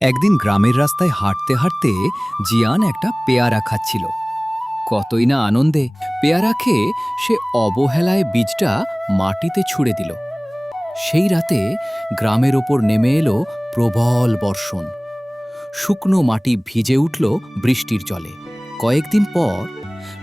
একদিন গ্রামের রাস্তায় হাঁটতে হাঁটতে জিয়ান একটা পেয়ারা খাচ্ছিল। কতই না আনন্দে পেয়ারা খেয়ে সে অবহেলায় বীজটা মাটিতে ছুঁড়ে দিল। সেই রাতে গ্রামের ওপর নেমে এলো প্রবল বর্ষণ। শুকনো মাটি ভিজে উঠল বৃষ্টির জলে। কয়েকদিন পর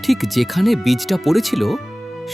ঠিক যেখানে বীজটা পড়েছিল,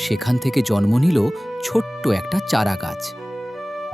সেখান থেকে জন্ম নিল ছোট্ট একটা চারা গাছ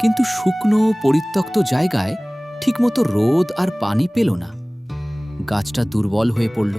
কিন্তু শুকনো পরিত্যক্ত জায়গায় ঠিকমতো রোদ আর পানি পেল না। গাছটা দুর্বল হয়ে পড়ল।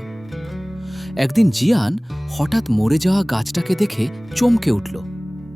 একদিন জিয়ান হঠাৎ মরে যাওয়া গাছটাকে দেখে চমকে উঠল।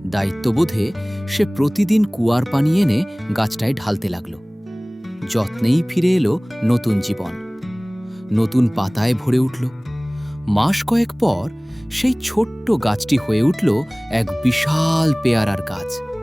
দায়িত্ববোধে সে প্রতিদিন কুয়ার পানি এনে গাছটায় ঢালতে লাগল। যত্নেই ফিরে এলো নতুন জীবন। নতুন পাতায় ভরে উঠল। মাস কয়েক পর সেই ছোট্ট গাছটি হয়ে উঠল এক বিশাল পেয়ারার গাছ।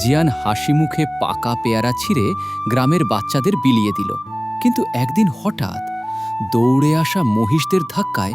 জিয়ান হাসি মুখে পাকা পেয়ারা ছিঁড়ে গ্রামের বাচ্চাদের বিলিয়ে দিল। কিন্তু একদিন হঠাৎ দৌড়ে আসা মহিষদের ধাক্কায়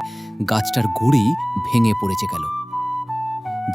গাছটার গুড়ি ভেঙে পড়েছে গেল।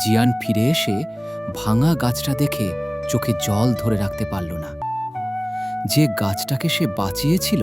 জিয়ান ফিরে এসে ভাঙা গাছটা দেখে চোখে জল ধরে রাখতে পারল না। যে গাছটাকে সে বাঁচিয়েছিল,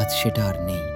আজ সেটা আর নেই।